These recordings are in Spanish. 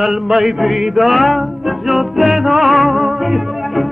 alma y vida yo te doy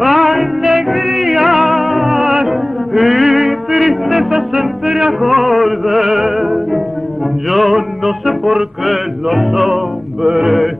alegría y tristeza entre acordes. Yo no sé por qué los hombres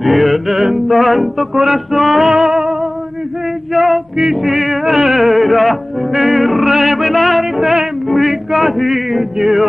tienen tanto corazón. y Yo quisiera revelarte mi cariño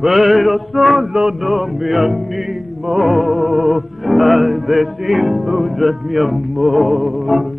pero solo no me animo mismo al decir tuyo es mi amor.